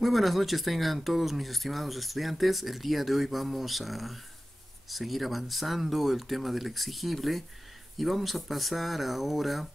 Muy buenas noches tengan todos mis estimados estudiantes. El día de hoy vamos a seguir avanzando el tema del exigible y vamos a pasar ahora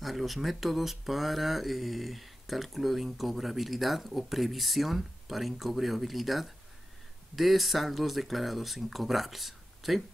a los métodos para eh, cálculo de incobrabilidad o previsión para incobrabilidad de saldos declarados incobrables. ¿sí?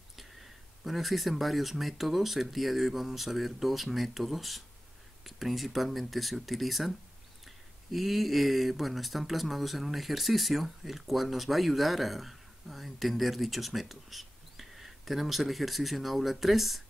Bueno, existen varios métodos. El día de hoy vamos a ver dos métodos que principalmente se utilizan y eh, bueno, están plasmados en un ejercicio el cual nos va a ayudar a, entender dichos métodos. Tenemos el ejercicio en aula 3,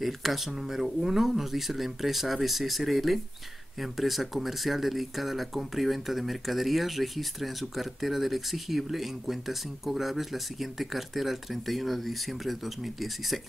el caso número 1 nos dice la empresa ABC SRL, empresa comercial dedicada a la compra y venta de mercaderías, registra en su cartera del exigible en cuentas incobrables la siguiente cartera al 31 de diciembre de 2016.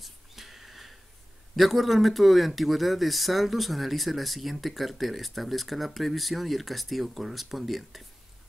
De acuerdo al método de antigüedad de saldos, analice la siguiente cartera, establezca la previsión y el castigo correspondiente.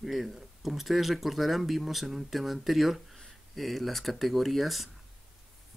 Eh, como ustedes recordarán, vimos en un tema anterior eh, las categorías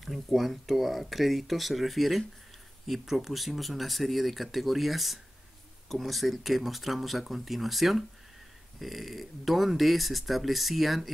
en cuanto a créditos se refiere y propusimos una serie de categorías como es el que mostramos a continuación, eh, donde se establecían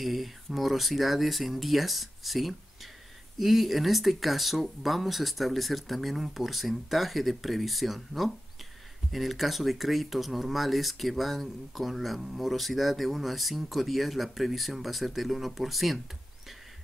morosidades en días, ¿sí? Y en este caso vamos a establecer también un porcentaje de previsión, ¿no? En el caso de créditos normales que van con la morosidad de 1 a 5 días, la previsión va a ser del 1%.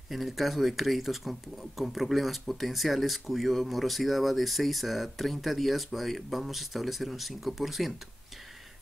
En el caso de créditos con, problemas potenciales cuya morosidad va de 6 a 30 días, vamos a establecer un 5%.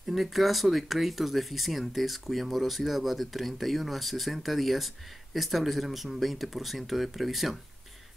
En el caso de créditos deficientes cuya morosidad va de 31 a 60 días, estableceremos un 20% de previsión.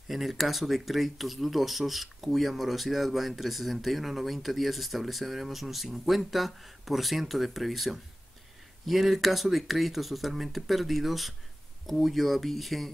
En el caso de créditos dudosos cuya morosidad va entre 61 a 90 días estableceremos un 50% de previsión. Y en el caso de créditos totalmente perdidos cuyo,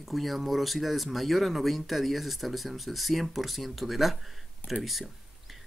cuya morosidad es mayor a 90 días estableceremos el 100% de la previsión.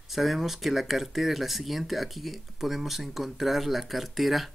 Sabemos que la cartera es la siguiente. Aquí podemos encontrar la cartera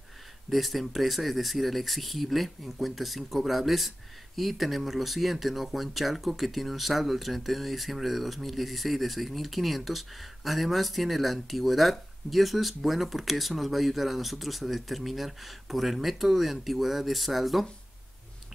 de esta empresa, es decir, el exigible en cuentas incobrables. Y tenemos lo siguiente, ¿no? Juan Chalco, que tiene un saldo el 31 de diciembre de 2016 de 6.500. Además tiene la antigüedad. Y eso es bueno porque eso nos va a ayudar a nosotros a determinar por el método de antigüedad de saldo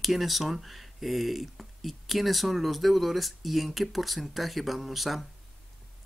quiénes son eh, y quiénes son los deudores y en qué porcentaje vamos a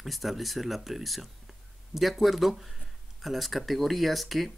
establecer la previsión. De acuerdo a las categorías que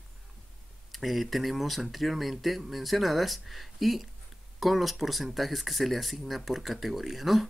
eh, tenemos anteriormente mencionadas y con los porcentajes que se le asigna por categoría, ¿no?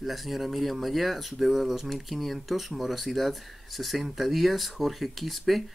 La señora Miriam Maya, su deuda 2.500, morosidad 60 días. Jorge Quispe,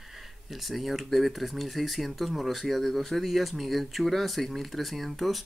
el señor debe 3.600, morosidad de 12 días. Miguel Chura, 6.300,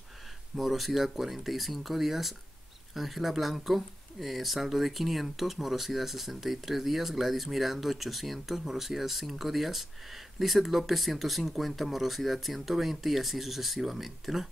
morosidad 45 días. Ángela Blanco, eh, saldo de 500, morosidad 63 días, Gladys Mirando 800, morosidad 5 días, Lizeth López 150, morosidad 120 y así sucesivamente, ¿no?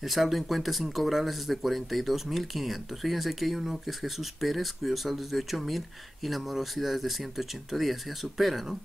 El saldo en cuentas incobrables es de 42.500. Fíjense que hay uno que es Jesús Pérez, cuyo saldo es de 8.000 y la morosidad es de 180 días. Ya supera, ¿no?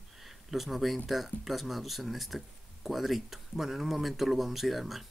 Los 90 plasmados en este cuadrito. Bueno, en un momento lo vamos a ir a armar.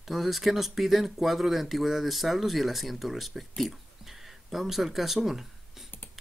Entonces, ¿qué nos piden? Cuadro de antigüedad de saldos y el asiento respectivo. Vamos al caso 1.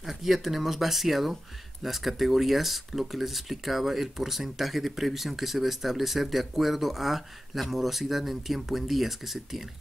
Aquí ya tenemos vaciado las categorías, lo que les explicaba, el porcentaje de previsión que se va a establecer de acuerdo a la morosidad en tiempo en días que se tiene.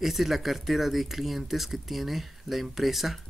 Esta es la cartera de clientes que tiene la empresa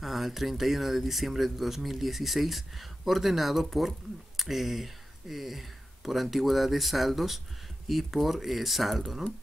al 31 de diciembre de 2016, ordenado por, eh, eh, por antigüedad de saldos y por eh, saldo. ¿no?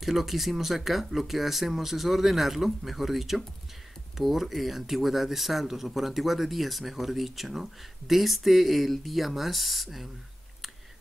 ¿Qué es lo que hicimos acá? Lo que hacemos es ordenarlo, mejor dicho, por eh, antigüedad de saldos o por antigüedad de días, mejor dicho, ¿no? Desde el día más em,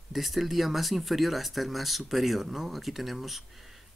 desde el día más inferior hasta el más superior, ¿no? Aquí tenemos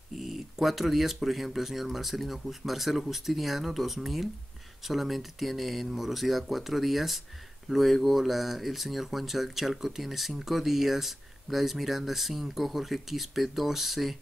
y cuatro días, por ejemplo, el señor Marcelino Marcelo Justiniano, 2000, solamente tiene en morosidad cuatro días. Luego la, el señor Juan Chalco tiene cinco días, Gladys Miranda 5, Jorge Quispe 12,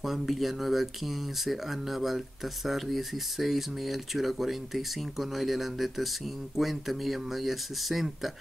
Juan Villanueva 15, Ana Baltasar 16, Miguel Chura 45, Noelia Landeta 50, Miriam Maya 60,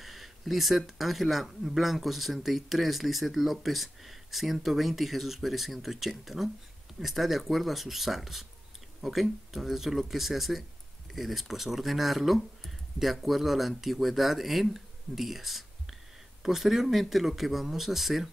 Lizeth Ángela Blanco 63, Lizeth López 120 y Jesús Pérez 180, ¿no? Está de acuerdo a sus saldos. ¿Ok? Entonces esto es lo que se hace eh, después, ordenarlo de acuerdo a la antigüedad en días. Posteriormente lo que vamos a hacer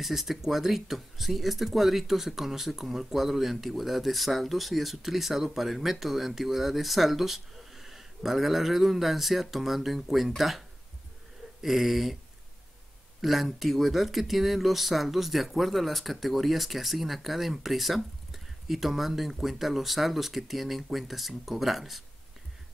es este cuadrito. ¿sí? Este cuadrito se conoce como el cuadro de antigüedad de saldos y es utilizado para el método de antigüedad de saldos, valga la redundancia, tomando en cuenta eh, la antigüedad que tienen los saldos de acuerdo a las categorías que asigna cada empresa y tomando en cuenta los saldos que tienen cuentas incobrables.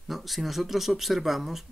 ¿no? Si nosotros observamos,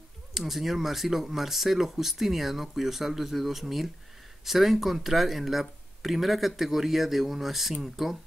el señor Marcelo, Marcelo Justiniano, cuyo saldo es de 2000, se va a encontrar en la primera categoría de 1 a 5,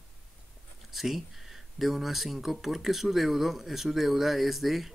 ¿sí? De 1 a 5 porque su, deudo, su deuda es de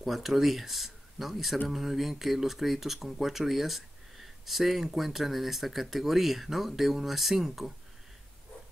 4 días, ¿no? Y sabemos muy bien que los créditos con 4 días se encuentran en esta categoría, ¿no? De 1 a 5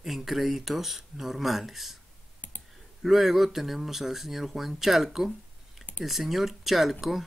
en créditos normales. Luego tenemos al señor Juan Chalco. El señor Chalco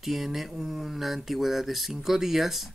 tiene una antigüedad de 5 días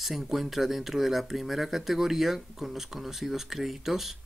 se encuentra dentro de la primera categoría con los conocidos créditos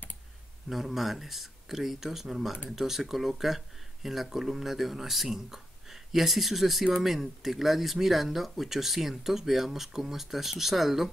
normales. Créditos normales. Entonces se coloca en la columna de 1 a 5. Y así sucesivamente. Gladys Miranda, 800. Veamos cómo está su saldo.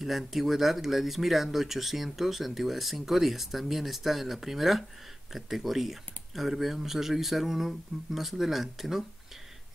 Y la antigüedad, Gladys Miranda, 800, antigüedad 5 días. También está en la primera categoría. A ver, vamos a revisar uno más adelante, ¿no?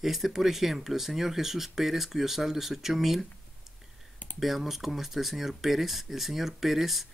Este, por ejemplo, el señor Jesús Pérez, cuyo saldo es 8000 Veamos cómo está el señor Pérez. El señor Pérez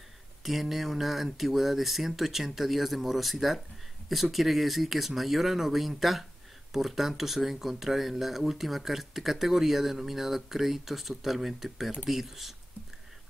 tiene una antigüedad de 180 días de morosidad. Eso quiere decir que es mayor a 90, por tanto se va a encontrar en la última categoría denominada créditos totalmente perdidos.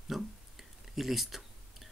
¿no? Y listo.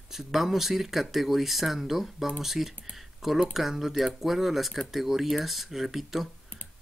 Entonces vamos a ir categorizando, vamos a ir colocando de acuerdo a las categorías, repito,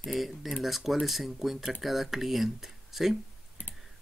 eh, en las cuales se encuentra cada cliente. ¿sí?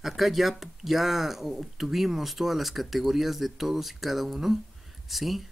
Acá ya, ya obtuvimos todas las categorías de todos y cada uno, ¿sí?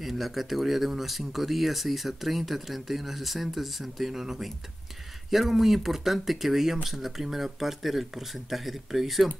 En la categoría de 1 a 5 días, 6 a 30, 31 a 60, 61 a 90. Y algo muy importante que veíamos en la primera parte era el porcentaje de previsión.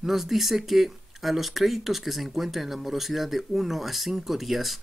Nos dice que a los créditos que se encuentran en la morosidad de 1 a 5 días,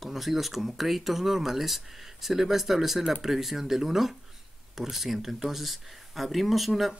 conocidos como créditos normales, se le va a establecer la previsión del 1%. Entonces, abrimos una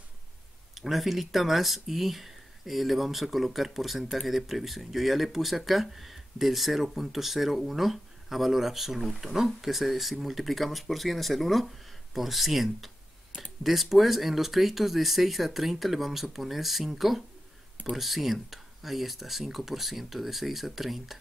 una filita más y eh, le vamos a colocar porcentaje de previsión. Yo ya le puse acá del 0.01 a valor absoluto, ¿no? Que si multiplicamos por 100 es el 1%. Después en los créditos de 6 a 30 le vamos a poner 5%. Ahí está, 5% de 6 a 30.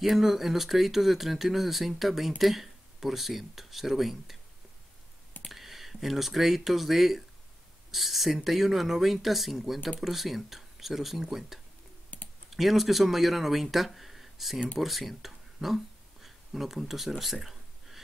Y en, en los créditos de 31 a 60, 20%, 0.20. En los créditos de 61 a 90, 50%, 0,50. Y en los que son mayor a 90, 100%, ¿no? 1.00.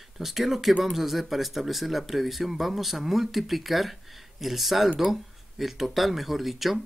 Entonces, ¿qué es lo que vamos a hacer para establecer la previsión? Vamos a multiplicar el saldo, el total, mejor dicho,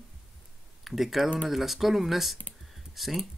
de cada una de las columnas, ¿sí?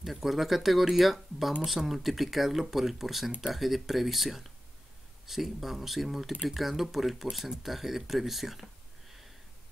De acuerdo a categoría, vamos a multiplicarlo por el porcentaje de previsión. ¿Sí? Vamos a ir multiplicando por el porcentaje de previsión.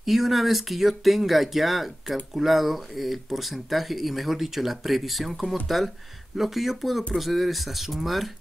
Y una vez que yo tenga ya calculado el porcentaje y mejor dicho la previsión como tal, lo que yo puedo proceder es a sumar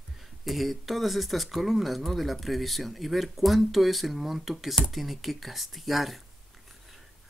eh, todas estas columnas ¿no? de la previsión y ver cuánto es el monto que se tiene que castigar.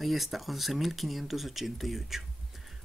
Ahí está, 11.588.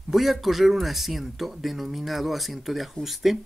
Voy a correr un asiento denominado asiento de ajuste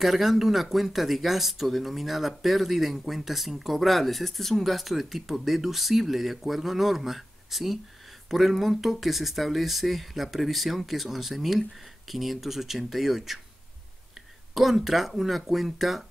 cargando una cuenta de gasto denominada pérdida en cuentas incobrables. Este es un gasto de tipo deducible de acuerdo a norma, ¿sí? Por el monto que se establece la previsión que es 11.588. Contra una cuenta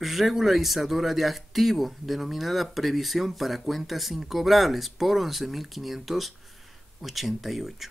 regularizadora de activo denominada previsión para cuentas incobrables por 11.588.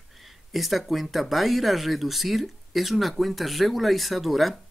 Esta cuenta va a ir a reducir, es una cuenta regularizadora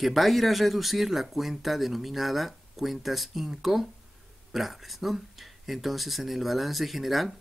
que va a ir a reducir la cuenta denominada cuentas incobrables. ¿no? Entonces en el balance general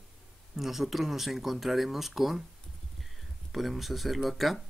nosotros nos encontraremos con, podemos hacerlo acá,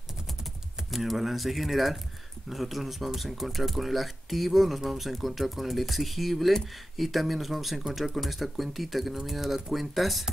en el balance general nosotros nos vamos a encontrar con el activo, nos vamos a encontrar con el exigible y también nos vamos a encontrar con esta cuentita denominada cuentas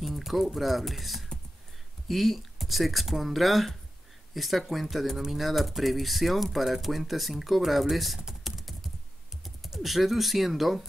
incobrables y se expondrá esta cuenta denominada previsión para cuentas incobrables reduciendo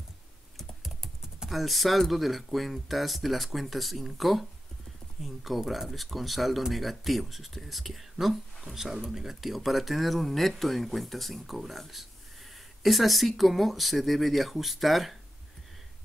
al saldo de las cuentas de las cuentas incobrables con saldo negativo si ustedes quieren no con saldo negativo para tener un neto en cuentas incobrables. Es así como se debe de ajustar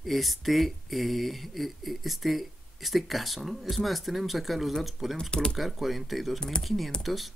este eh, eh, este este caso no es más tenemos acá los datos podemos colocar 42.500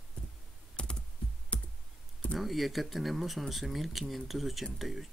¿no? y acá tenemos 11.588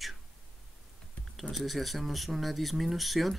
entonces si hacemos una disminución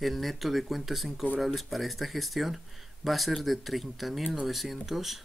el neto de cuentas incobrables para esta gestión va a ser de 30.912.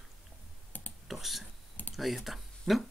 Ahí está, ¿no?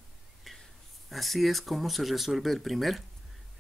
Así es como se resuelve el primer,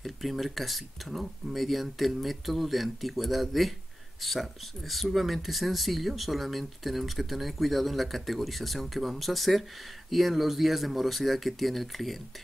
el primer casito, ¿no? Mediante el método de antigüedad de Es sumamente sencillo, solamente tenemos que tener cuidado en la categorización que vamos a hacer y en los días de morosidad que tiene el cliente.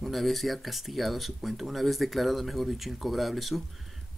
Una vez ya castigado su cuenta, una vez declarado, mejor dicho, incobrable su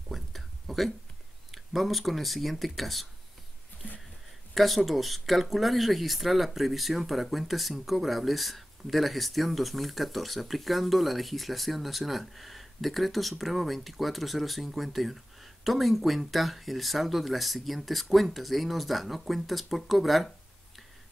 cuenta. ¿Ok? Vamos con el siguiente caso. Caso 2. Calcular y registrar la previsión para cuentas incobrables de la gestión 2014, aplicando la legislación nacional. Decreto Supremo 24051. Tome en cuenta el saldo de las siguientes cuentas. De ahí nos da, ¿no? Cuentas por cobrar.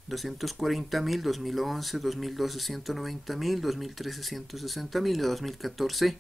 240 mil, 2011, 2012, 190 mil, 2013, 160 mil y 2014,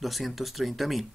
230 mil.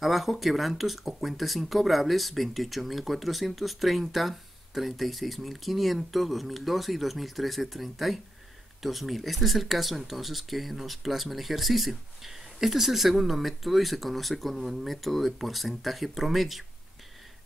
Abajo, quebrantos o cuentas incobrables, 28.430, 36.500, 2012 y 2013, 32.000. Este es el caso entonces que nos plasma el ejercicio. Este es el segundo método y se conoce como el método de porcentaje promedio.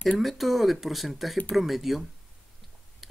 El método de porcentaje promedio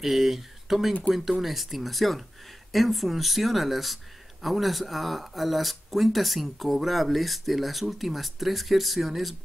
eh, toma en cuenta una estimación en función a las a, unas, a, las cuentas incobrables de las últimas tres gestiones,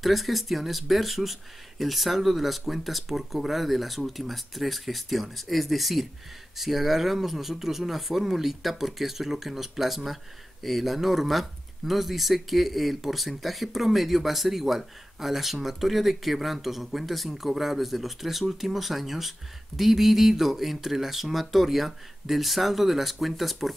tres gestiones versus el saldo de las cuentas por cobrar de las últimas tres gestiones. Es decir, si agarramos nosotros una formulita, porque esto es lo que nos plasma eh, la norma, nos dice que el porcentaje promedio va a ser igual a la sumatoria de quebrantos o cuentas incobrables de los tres últimos años dividido entre la sumatoria del saldo de las cuentas por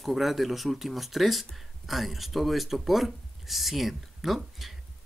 cobrar de los últimos tres años. Todo esto por 100, ¿no?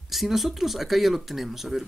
Si nosotros acá ya lo tenemos, a ver,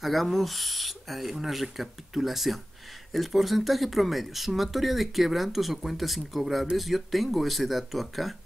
hagamos eh, una recapitulación. El porcentaje promedio, sumatoria de quebrantos o cuentas incobrables, yo tengo ese dato acá,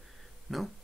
¿no?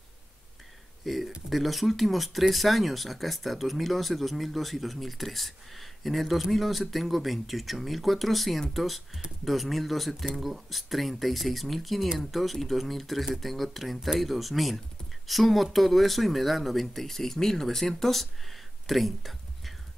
Eh, de los últimos tres años, acá está, 2011, 2012 y 2013. En el 2011 tengo 28.400, 2012 tengo 36.500 y 2013 tengo 32.000. Sumo todo eso y me da 96.930.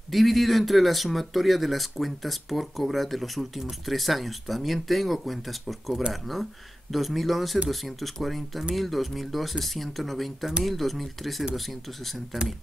Dividido entre la sumatoria de las cuentas por cobrar de los últimos tres años. También tengo cuentas por cobrar, ¿no? 2011 240 mil, 2012 190 mil, 2013 260 mil.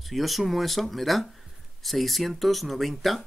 Si yo sumo eso, me da 690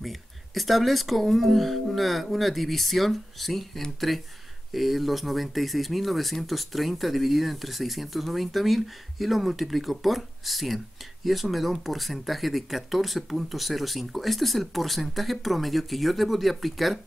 mil. Establezco una, división ¿sí? entre eh, los 96.930 dividido entre 690.000 y lo multiplico por 100. Y eso me da un porcentaje de 14.05. Este es el porcentaje promedio que yo debo de aplicar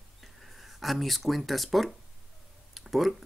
a mis cuentas por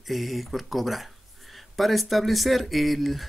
eh, por, cobrar. Para establecer el,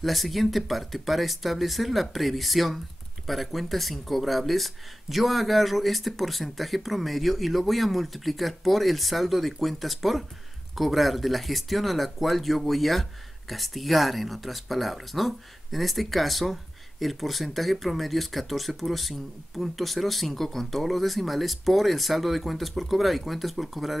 la siguiente parte, para establecer la previsión para cuentas incobrables, yo agarro este porcentaje promedio y lo voy a multiplicar por el saldo de cuentas por cobrar de la gestión a la cual yo voy a castigar, en otras palabras, ¿no? En este caso, el porcentaje promedio es 14.05 con todos los decimales por el saldo de cuentas por cobrar y cuentas por cobrar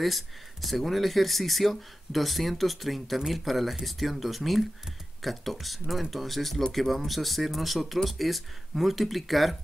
es según el ejercicio 230.000 para la gestión 2014 ¿no? entonces lo que vamos a hacer nosotros es multiplicar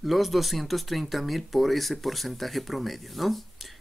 los 230.000 por ese porcentaje promedio ¿no?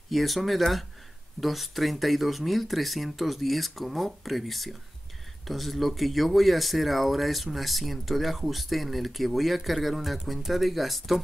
y eso me da 32.310 como previsión entonces lo que yo voy a hacer ahora es un asiento de ajuste en el que voy a cargar una cuenta de gasto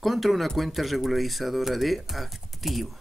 contra una cuenta regularizadora de activo.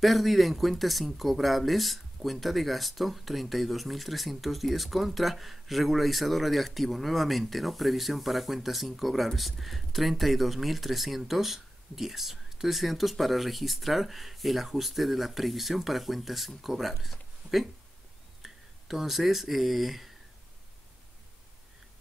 Pérdida en cuentas incobrables, cuenta de gasto 32.310 contra regularizadora de activo. Nuevamente, ¿no? Previsión para cuentas incobrables 32.310. Entonces, para registrar el ajuste de la previsión para cuentas incobrables. ¿Ok? Entonces, eh,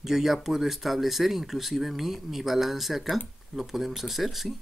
yo ya puedo establecer inclusive mi, mi balance acá. lo podemos hacer, ¿sí?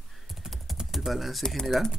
El balance general.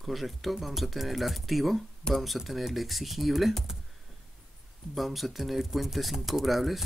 Correcto, vamos a tener el activo, vamos a tener el exigible, vamos a tener cuentas incobrables,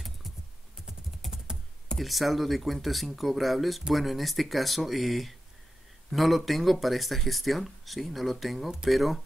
el saldo de cuentas incobrables, bueno, en este caso eh, no lo tengo para esta gestión, ¿sí? No lo tengo, pero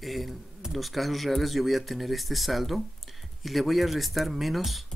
en los casos reales yo voy a tener este saldo y le voy a restar menos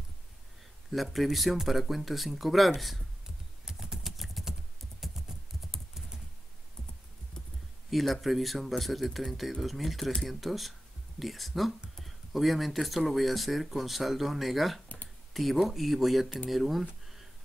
la previsión para cuentas incobrables. Y la previsión va a ser de 32.310, ¿no? Obviamente esto lo voy a hacer con saldo negativo y voy a tener un,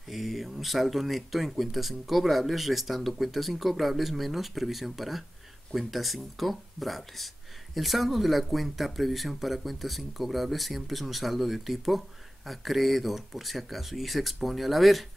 eh, un saldo neto en cuentas incobrables, restando cuentas incobrables menos previsión para cuentas incobrables. El saldo de la cuenta previsión para cuentas incobrables siempre es un saldo de tipo acreedor, por si acaso, y se expone al haber.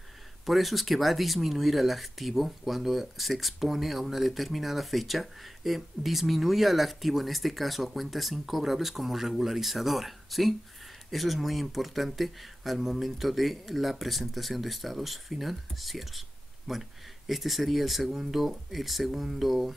Por eso es que va a disminuir el activo cuando se expone a una determinada fecha. Eh, disminuye al activo, en este caso a cuentas incobrables, como regularizadora. ¿sí? Eso es muy importante al momento de la presentación de estados financieros. Bueno, este sería el segundo, el segundo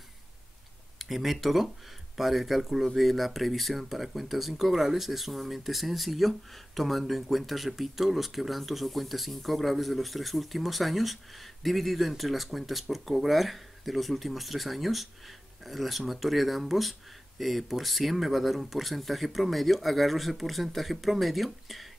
eh, método para el cálculo de la previsión para cuentas incobrables es sumamente sencillo, tomando en cuenta, repito, los quebrantos o cuentas incobrables de los tres últimos años, dividido entre las cuentas por cobrar de los últimos tres años, la sumatoria de ambos eh, por 100 me va a dar un porcentaje promedio, agarro ese porcentaje promedio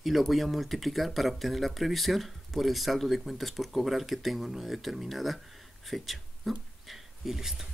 y lo voy a multiplicar para obtener la previsión por el saldo de cuentas por cobrar que tengo en una determinada fecha. Y listo.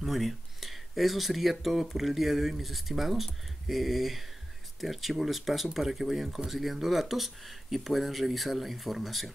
Muy bien. Eso sería todo por el día de hoy, mis estimados. Eh, este archivo les paso para que vayan conciliando datos y puedan revisar la información.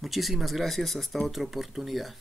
Muchísimas gracias, hasta otra oportunidad.